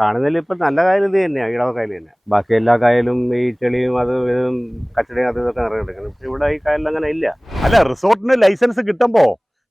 കാണുന്നതിൽ ഇപ്പം നല്ല കായൽ ഇത് തന്നെയാണ് ഇടവ കായൽ തന്നെ. ബാക്കി എല്ലാ കായലും ഈ ചെളിയും അത് ഇതും കച്ചടയും അത് ഇതൊക്കെ നിറഞ്ഞെടുക്കണം പക്ഷെ ഇവിടെ ഈ കായലിൽ അങ്ങനെ ഇല്ല. അല്ല റിസോർട്ടിന് ലൈസൻസ് കിട്ടുമ്പോ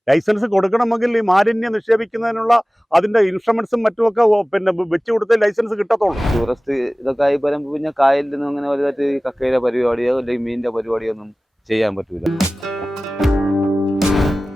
ലൈസൻസ് കൊടുക്കണമെങ്കിൽ ഈ മാലിന്യം നിക്ഷേപിക്കുന്നതിനുള്ള അതിന്റെ ഇൻസ്ട്രുമെന്റ്സും മറ്റുമൊക്കെ ഒക്കെ പിന്നെ വെച്ച് കൊടുത്ത് ലൈസൻസ് കിട്ടത്തുള്ളൂ. ടൂറിസ്റ്റ് ഇതൊക്കെ ആയി വരുമ്പോൾ പിന്നെ കായലിൽ നിന്ന് അങ്ങനെ വലുതായിട്ട് ഈ കക്കയുടെ പരിപാടിയോ അല്ലെങ്കിൽ മീനിന്റെ പരിപാടിയോ ഒന്നും ചെയ്യാൻ പറ്റൂല.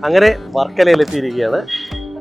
അങ്ങനെ വർക്കലയിൽ എത്തിയിരിക്കുകയാണ്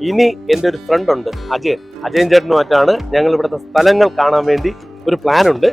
ഇനി എന്റെ ഒരു ഫ്രണ്ട് ഉണ്ട് അജയൻ. അജയൻ ചേട്ടനുമായിട്ടാണ് ഞങ്ങൾ ഇവിടുത്തെ സ്ഥലങ്ങൾ കാണാൻ വേണ്ടി ഒരു പ്ലാൻ ഉണ്ട്.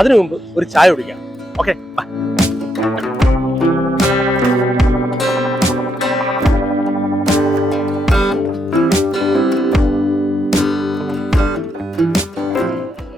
അതിനു മുമ്പ് ഒരു ചായ കുടിക്കാം. ഓക്കെ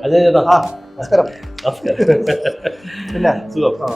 അജയൻ ചേട്ടാ. ആ നമസ്കാരം. നമസ്കാരം. പിന്നെ? സുഖം.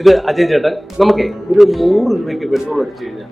ഇത് അജയ് ചേട്ടൻ. നമുക്കേ ഒരു നൂറ് രൂപയ്ക്ക് പെട്രോൾ അടിച്ചു കഴിഞ്ഞാൽ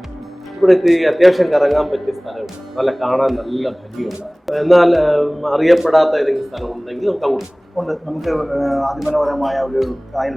ഇവിടെ എത്തി അത്യാവശ്യം കറങ്ങാൻ പറ്റിയ സ്ഥലമുണ്ട്. നല്ല കാണാൻ നല്ല ഭംഗിയുള്ള. എന്നാൽ അറിയപ്പെടാത്ത ഏതെങ്കിലും സ്ഥലം ഉണ്ടെങ്കിൽ നമുക്ക് അങ്ങോട്ട് ഉണ്ട്. നമുക്ക് അതിമനോഹരമായ ഒരു കായൽ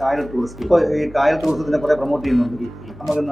കായൽ ടൂറിസ്റ്റ് ഇപ്പോൾ ഈ കായൽ ടൂറിസത്തിനെ കുറെ പ്രൊമോട്ട് ചെയ്യുന്നുണ്ട് നമുക്ക്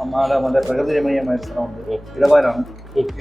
നമ്മുടെ നമ്മുടെ പ്രകൃതി രമണീയമായ സ്ഥലമുണ്ട്. ഇടവായിലാണ്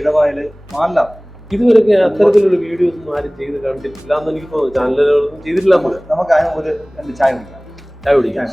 ഇടവായൽ മാല ഇതുവരെയൊക്കെ അത്തരത്തിലുള്ള വീഡിയോസ് ഒന്നും ആരും ചെയ്ത് കണ്ടിട്ടില്ല എന്ന് എനിക്ക് തോന്നുന്നു. ചാനലുകളൊന്നും ചെയ്തിട്ടില്ല നമുക്ക് നമുക്ക് അതിന് ഒരു രണ്ട് ചായ കുടിക്കാം. ചായ കുടിക്കാം.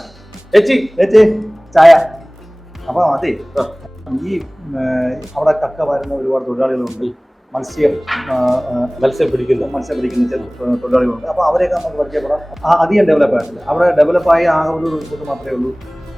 ചേച്ചി. ചേച്ചി ചായ. അപ്പൊ അതെ. ഈ അവിടെ കക്ക വരുന്ന ഒരുപാട് തൊഴിലാളികളുണ്ട്. മത്സ്യം മത്സ്യം പിടിക്കുന്ന. മത്സ്യം പിടിക്കുന്ന ചില തൊഴിലാളികളുണ്ട്. അപ്പോൾ അവരെയൊക്കെ നമുക്ക് പരിചയപ്പെടാം. അധികം ഡെവലപ്പ് ആയിട്ടില്ല. അവിടെ ഡെവലപ്പായി ആ ഒരു റിപ്പോർട്ട് മാത്രമേ ഉള്ളൂ.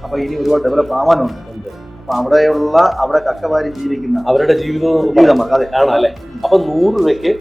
അപ്പോൾ ഇനി ഒരുപാട് ഡെവലപ്പ് ആവാനുണ്ട്. അപ്പോൾ അവിടെയുള്ള അവിടെ കക്കവാരി ജീവിക്കുന്ന അവരുടെ ജീവിതവും ജീവിതം അതെ. കാണാം അപ്പോൾ അപ്പൊ നൂറ് രൂപയ്ക്ക്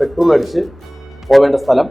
പെട്രോൾ അടിച്ച് പോവേണ്ട സ്ഥലം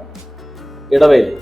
ഇടവേലി.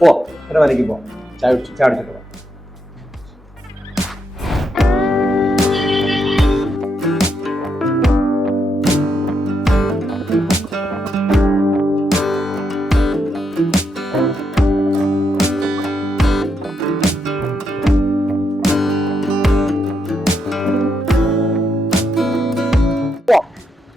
പോവാം. ഇടവേലയ്ക്ക് പോവാം. ചാടിച്ചിട്ട്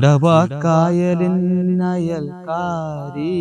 ഇടവാക്കായലിനയൽക്കാരി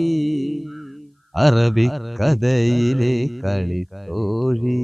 അറബിക്കഥയിലെ കളിത്തോഴി.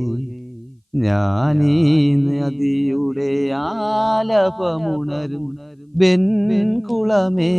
ഞാനീ നദിയുടെ ആലപമുണരും ബെൻകുളമേ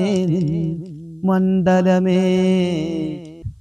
മണ്ഡലമേ.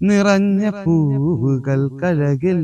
നിറഞ്ഞ പൂവുകൾ കഴകിൽ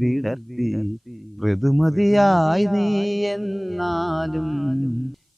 വിടർത്തി ഋതുമതിയായി നീ എന്നാലും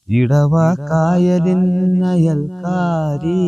ഇടവാക്കായലിൻ അയൽക്കാരി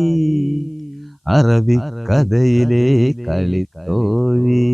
അറബിക്കഥയിലെ കളിത്തോഴി.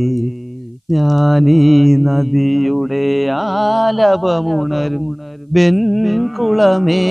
ഞാനീ നദിയുടെ ആലപമുണരും ബെൻകുളമേ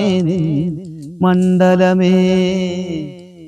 മണ്ഡലമേ.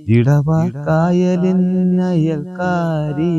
ഇടവാക്കായലിൻ അയൽക്കാരി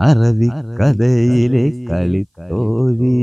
അറബിക്കഥയിലെ കളിത്തോഴി.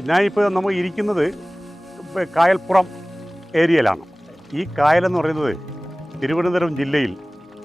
ഞാൻ ഇപ്പോൾ നമ്മൾ ഇരിക്കുന്നത് കായൽപ്പുറം ഏരിയയിലാണ്. ഈ കായലെന്ന് പറയുന്നത് തിരുവനന്തപുരം ജില്ലയിൽ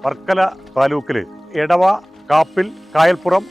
വർക്കല താലൂക്കിൽ എടവ കാപ്പിൽ കായൽപ്പുറം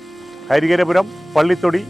ഹരികരപുരം പള്ളിത്തൊടി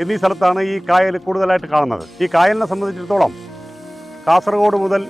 എന്നീ സ്ഥലത്താണ് ഈ കായൽ കൂടുതലായിട്ട് കാണുന്നത്. ഈ കായലിനെ സംബന്ധിച്ചിടത്തോളം കാസർഗോഡ് മുതൽ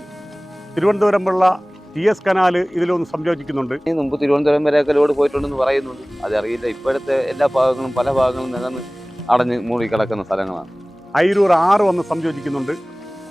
തിരുവനന്തപുരം ഉള്ള ടി എസ് കനാല് ഇതിലൊന്ന് സംയോജിക്കുന്നുണ്ട്. ഈ മുമ്പ് തിരുവനന്തപുരം വരെയൊക്കെ ലോഡ് പോയിട്ടുണ്ടെന്ന് പറയുന്നുണ്ട്. അതറിയില്ല. ഇപ്പോഴത്തെ എല്ലാ ഭാഗങ്ങളും പല ഭാഗങ്ങളും നികന്ന് അടഞ്ഞ് മൂടി കിടക്കുന്ന സ്ഥലങ്ങളാണ്. അയിരൂർ ആറ് വന്ന് സംയോജിക്കുന്നുണ്ട്.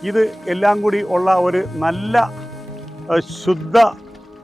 ഇത് എല്ലാം കൂടി ഉള്ള ഒരു നല്ല ശുദ്ധ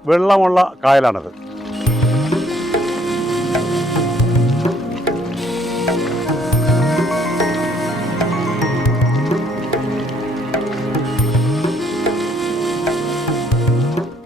വെള്ളമുള്ള കായലാണത്.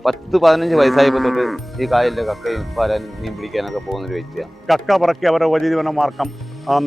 പത്ത് പതിനഞ്ച് വയസ്സായപ്പോൾ തൊട്ട് ഈ കായലിലെ കക്കയും വരാനും മീൻ പിടിക്കാനൊക്കെ പോകുന്ന ഒരു വ്യക്തിയാണ്. കക്ക പറക്കി അവരുടെ ഉപജീവന മാർഗം ആ,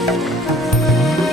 നടത്തുന്നു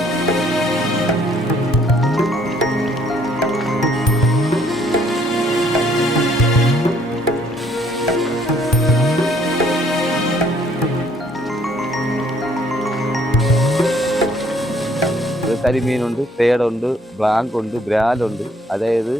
ഇത് കരിമീനുണ്ട് തേടുണ്ട് ബ്ലാങ്ക് ഉണ്ട് ബ്രാലുണ്ട് അതായത്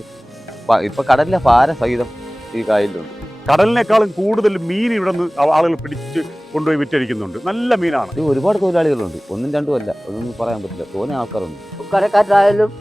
പ- ഇപ്പൊ കടലിലെ പാര സഹിതം ഈ കായലിലുണ്ട് കടലിനേക്കാളും കൂടുതൽ മീൻ ഇവിടെ നിന്ന് ആളുകൾ പിടിച്ച് കൊണ്ടുപോയി വിറ്റഴിക്കുന്നുണ്ട്. നല്ല മീനാണ്. ഇത് ഒരുപാട് തൊഴിലാളികളുണ്ട്. ഒന്നും രണ്ടും അല്ല. ഒന്നും പറയാൻ പറ്റില്ല. തോന്നിയ ആൾക്കാരുണ്ട്. കരക്കാറ്റായാലും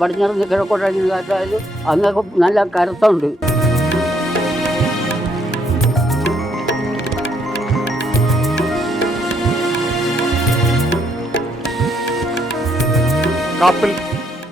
പടിഞ്ഞാറ് കിഴക്കോട്ടായാലും കാറ്റായാലും അങ്ങൊക്കെ നല്ല കരുത്തുണ്ട്. കാപ്പിൽ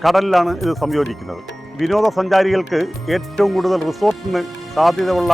കടലിലാണ് ഇത് സംയോജിക്കുന്നത്. വിനോദസഞ്ചാരികൾക്ക് ഏറ്റവും കൂടുതൽ റിസോർട്ടിന് സാധ്യതയുള്ള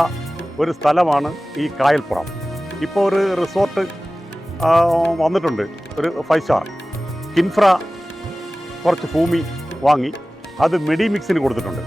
ഒരു സ്ഥലമാണ് ഈ കായൽപ്പുറം. ഇപ്പോൾ ഒരു റിസോർട്ട് വന്നിട്ടുണ്ട്. ഒരു ഫൈവ് സ്റ്റാർ കിൻഫ്ര കുറച്ച് ഭൂമി വാങ്ങി. അത് മെഡിമിക്സിന് കൊടുത്തിട്ടുണ്ട്.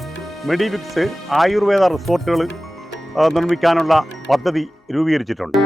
മെഡിമിക്സ് ആയുർവേദ റിസോർട്ടുകൾ നിർമ്മിക്കാനുള്ള പദ്ധതി രൂപീകരിച്ചിട്ടുണ്ട്.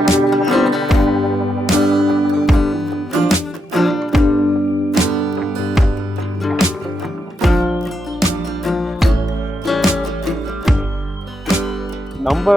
நம்ம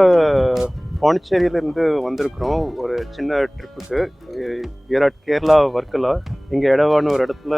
பாண்டிச்சேரியிலேருந்து வந்திருக்கிறோம் ஒரு சின்ன ட்ரிப்புக்கு வியர் கேரளா வர்க்கலா. இங்கே இடவான ஒரு இடத்துல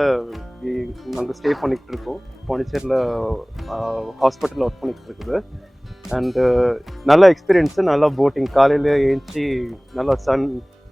நாங்கள் ஸ்டே பண்ணிக்கிட்டு இருக்கோம் பாண்டிச்சேரியில் ஹாஸ்பிட்டலில் ஒர்க் பண்ணிக்கிட்டு இருக்குது அண்டு நல்ல எக்ஸ்பீரியன்ஸு நல்லா போட்டிங் காலையில் ஏஞ்சி நல்லா சன்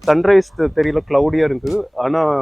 சன்ரைஸ் தெரியல க்ளவுடியாக இருந்தது. ஆனால்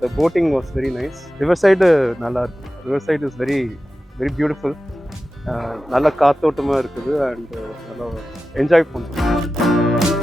the boating was very nice river side நல்லா இருக்கு. River side is very very beautiful நல்ல காத்தோட்டமாக இருக்குது அண்ட் நல்லா என்ஜாய் பண்ணுறோம்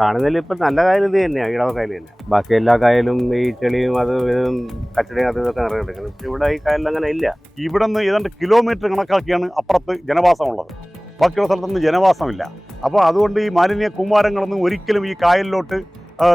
കാണുന്നതിൽ ഇപ്പം നല്ല കായൽ ഇത് തന്നെയാണ് ഇടവ കായൽ തന്നെ. ബാക്കി എല്ലാ കായലും ഈ ചെളിയും അത് ഇതും കച്ചടയും അത് ഇതൊക്കെ നിറഞ്ഞെടുക്കുന്നത് പക്ഷെ ഇവിടെ ഈ കായലിൽ അങ്ങനെ ഇല്ല. ഇവിടെ നിന്ന് ഏതാണ്ട് കിലോമീറ്റർ കണക്കാക്കിയാണ് അപ്പുറത്ത് ജനവാസമുള്ളത്. ബാക്കിയുള്ള സ്ഥലത്തൊന്നും ജനവാസമില്ല. അപ്പോൾ അതുകൊണ്ട് ഈ മാലിന്യ കുമാരങ്ങളൊന്നും ഒരിക്കലും ഈ കായലിലോട്ട്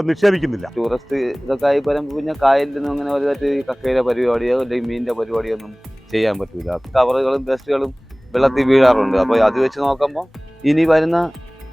നിക്ഷേപിക്കുന്നില്ല. ടൂറിസ്റ്റ് ഇതൊക്കെ ആയി പറയുമ്പോൾ പിന്നെ കായലിൽ നിന്ന് അങ്ങനെ വലുതായിട്ട് ഈ കക്കയിലെ പരിപാടിയോ അല്ലെങ്കിൽ മീനിന്റെ പരിപാടിയോ ഒന്നും ചെയ്യാൻ പറ്റില്ല കവറുകളും ബെസ്റ്റുകളും വെള്ളത്തിൽ വീഴാറുണ്ട്. അപ്പോൾ അത് വെച്ച് നോക്കുമ്പോൾ ഇനി വരുന്ന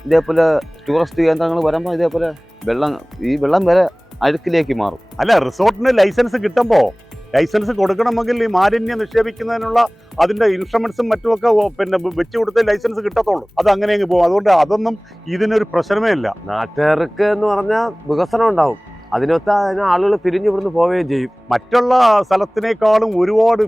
ഇതേപോലെ ടൂറിസ്റ്റ് കേന്ദ്രങ്ങൾ വരുമ്പോൾ ഇതേപോലെ വെള്ളം ഈ വെള്ളം വരെ അഴുക്കിലേക്ക് മാറും. അല്ല റിസോർട്ടിന് ലൈസൻസ് കിട്ടുമ്പോൾ ലൈസൻസ് കൊടുക്കണമെങ്കിൽ ഈ മാലിന്യം നിക്ഷേപിക്കുന്നതിനുള്ള അതിന്റെ ഇൻസ്ട്രുമെന്റ്സും മറ്റുമൊക്കെ പിന്നെ വെച്ച് കൊടുത്ത് ലൈസൻസ് കിട്ടത്തുള്ളൂ. അത് അങ്ങനെ അങ്ങ് പോകും. അതുകൊണ്ട് അതൊന്നും ഇതിനൊരു പ്രശ്നമേ ഇല്ല. നാട്ടുകാർക്ക് എന്ന് പറഞ്ഞാൽ വികസനം ഉണ്ടാവും. അതിനൊത്ത അതിന് ആളുകൾ തിരിഞ്ഞു ഇവിടുന്ന് പോവുകയും ചെയ്യും. മറ്റുള്ള സ്ഥലത്തിനേക്കാളും ഒരുപാട്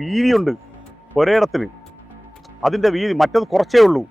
വീതിയുണ്ട് ഒരേടത്തിന് അതിന്റെ വീതി മറ്റത് കുറച്ചേ ഉള്ളൂ.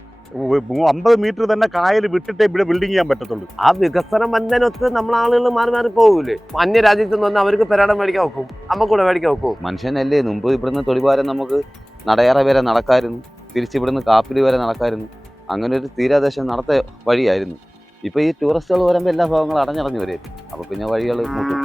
അമ്പത് മീറ്റർ തന്നെ കായൽ വിട്ടിട്ടേ ഇവിടെ ബിൽഡിംഗ് ചെയ്യാൻ പറ്റത്തുള്ളൂ. ആ വികസനം വന്നതിനൊത്ത് നമ്മളാളുകൾ മാറി മാറി പോകൂലേ? അന്യ രാജ്യത്ത് നിന്ന് അവർക്ക് പെരാടം മേടിക്കാൻ വെക്കും. അമ്മക്കൂടെ മേടിക്കാൻ വെക്കും. മനുഷ്യനല്ലേ? മുമ്പ് ഇവിടുന്ന് തൊഴിവാരം നമുക്ക് നടയറ വരെ നടക്കായിരുന്നു. തിരിച്ച് ഇവിടുന്ന് കാപ്പിൽ വരെ നടക്കായിരുന്നു. അങ്ങനെ ഒരു തീരാദേശം നടത്ത വഴിയായിരുന്നു. ഇപ്പൊ ഈ ടൂറിസ്റ്റുകൾ വരുമ്പോൾ എല്ലാ ഭാഗങ്ങളും അടഞ്ഞടഞ്ഞു വരും. അപ്പൊ പിന്നെ വഴികൾ മുട്ടും.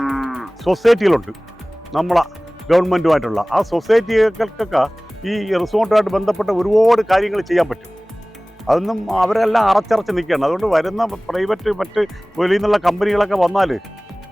സൊസൈറ്റികളുണ്ട് നമ്മളെ ഗവൺമെന്റുമായിട്ടുള്ള ആ സൊസൈറ്റികൾക്കൊക്കെ ഈ റിസോർട്ടുമായിട്ട് ബന്ധപ്പെട്ട ഒരുപാട് കാര്യങ്ങൾ ചെയ്യാൻ പറ്റും. അതൊന്നും അവരെല്ലാം അറച്ചറച്ച് നിൽക്കുകയാണ്. അതുകൊണ്ട് വരുന്ന പ്രൈവറ്റ് മറ്റ് വെളിയിൽ നിന്നുള്ള കമ്പനികളൊക്കെ വന്നാൽ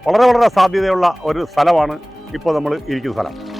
വളരെ വളരെ സാധ്യതയുള്ള ഒരു സ്ഥലമാണ് ഇപ്പോൾ നമ്മൾ ഇരിക്കുന്ന സ്ഥലം.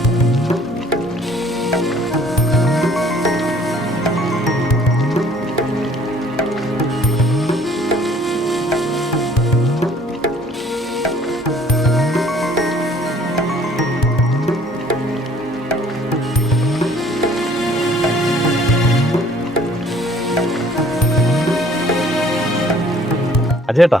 അജേട്ടാ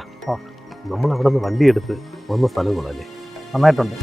നമ്മൾ അവിടെ നിന്ന് വണ്ടി എടുത്ത് വന്ന സ്ഥലങ്ങളല്ലേ? നന്നായിട്ടുണ്ട്.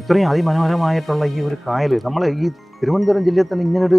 ഇത്രയും അതിമനോഹരമായിട്ടുള്ള ഈ ഒരു കായൽ നമ്മൾ ഈ തിരുവനന്തപുരം ജില്ലയിൽ തന്നെ ഇങ്ങനൊരു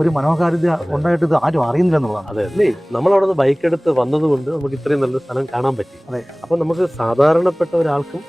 ഒരു മനോഹാരിത ഉണ്ടായിട്ട് ഇത് ആരും അറിയുന്നില്ല എന്നുള്ളതാണ്. അതെ അല്ലേ? നമ്മൾ അവിടെ നിന്ന് ബൈക്ക് എടുത്ത് വന്നതുകൊണ്ട് നമുക്ക് ഇത്രയും നല്ലൊരു സ്ഥലം കാണാൻ പറ്റി. അതെ. അപ്പോൾ നമുക്ക് സാധാരണപ്പെട്ട ഒരാൾക്കും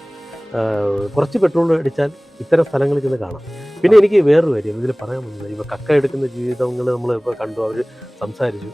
കുറച്ച് പെട്രോൾ അടിച്ചാൽ ഇത്തരം സ്ഥലങ്ങളിൽ ചെന്ന് കാണാം. പിന്നെ എനിക്ക് വേറൊരു കാര്യം ഇതിൽ പറയാൻ വന്നത് ഇപ്പോൾ കക്ക എടുക്കുന്ന ജീവിതങ്ങൾ നമ്മൾ ഇപ്പോൾ കണ്ടു അവർ സംസാരിച്ചു.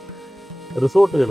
റിസോർട്ടുകൾ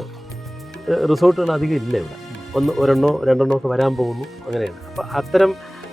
റിസോർട്ടുകൾ അധികം ഇല്ല ഇവിടെ. ഒന്ന് ഒരെണ്ണോ രണ്ടെണ്ണോ ഒക്കെ വരാൻ പോകുന്നു. അങ്ങനെയാണ്. അപ്പം അത്തരം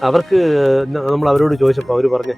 അവർക്ക് നമ്മൾ അവരോട് ചോദിച്ചപ്പോൾ അവർ പറഞ്ഞ്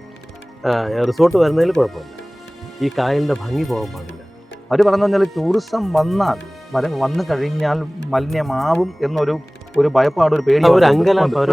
റിസോർട്ട് വരുന്നതിൽ കുഴപ്പമില്ല. ഈ കായലിന്റെ ഭംഗി പോകാൻ പാടില്ല. അവർ പറഞ്ഞു കഴിഞ്ഞാൽ ടൂറിസം വന്നാൽ വര വന്നു കഴിഞ്ഞാൽ മലിനമാവും എന്നൊരു ഒരു ഭയപ്പാട് ഒരു പേടി ഒരു ഒരു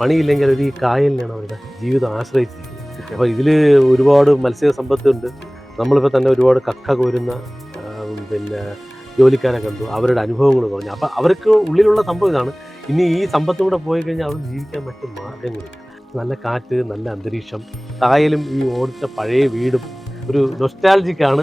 പണിയില്ലെങ്കിൽ അവർ ഈ കായലിനാണ് അവരുടെ ജീവിതം ആശ്രയിച്ചിരിക്കുന്നത്. അപ്പോൾ ഇതിൽ ഒരുപാട് മത്സ്യ സമ്പത്തുണ്ട് നമ്മളിപ്പോൾ തന്നെ ഒരുപാട് കക്ക കോരുന്ന പിന്നെ ജോലിക്കാരെ കണ്ടു അവരുടെ അനുഭവങ്ങൾ പറഞ്ഞു. അപ്പം അവർക്ക് ഉള്ളിലുള്ള സംഭവം ഇതാണ്. ഇനി ഈ സമ്പത്തും കൂടെ പോയി കഴിഞ്ഞാൽ അവർ ജീവിക്കാൻ മറ്റു മാർഗങ്ങളില്ല. നല്ല കാറ്റ് നല്ല അന്തരീക്ഷം കായലും ഈ ഓടിച്ച പഴയ വീടും ഒരു നൊസ്റ്റാൾജിക്കാണ്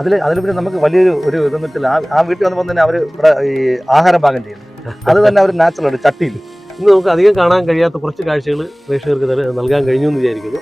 അതിൽ അതിൽ പിന്നെ നമുക്ക് വലിയൊരു ഒരു ഇതെന്ന് വെച്ചാൽ ആ വീട്ടിൽ വന്നപ്പോൾ തന്നെ അവർ ഇവിടെ ഈ ആഹാരം പാകം ചെയ്യുന്നു. അത് തന്നെ അവർ നാച്ചുറൽ ചട്ടിയിൽ. ഇന്ന് നമുക്ക് അധികം കാണാൻ കഴിയാത്ത കുറച്ച് കാഴ്ചകൾ പ്രേക്ഷകർക്ക് നൽകാൻ കഴിഞ്ഞു എന്ന് വിചാരിക്കുന്നു.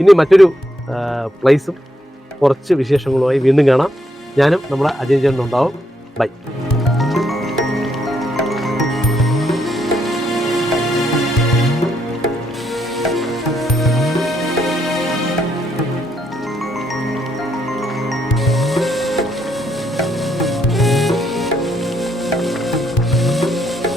ഇനി മറ്റൊരു പ്ലേസും കുറച്ച് വിശേഷങ്ങളുമായി വീണ്ടും കാണാം. ഞാനും നമ്മുടെ അജയ് ചേട്ടനുണ്ടാവും ബൈ.